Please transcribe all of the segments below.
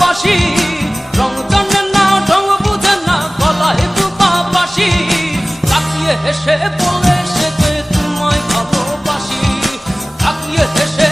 বাসি রং না, ঢং বুঝে না, গলায় দুবা বাসি তাকিয়ে হেসে বলে সে তোমায় ভালোবাসি। তাকিয়ে হেসে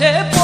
se.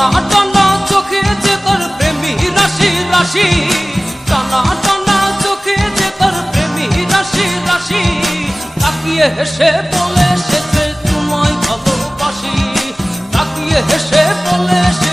টানা টানা চোখে যে তোর প্রেমী রাশি রাশি। টানা টানা চোখে যে তোর প্রেমী রাশি রাশি। তাকিয়ে হেসে বলে, সে তোমায় ভালোবাসি। তাকিয়ে হেসে বলে, সে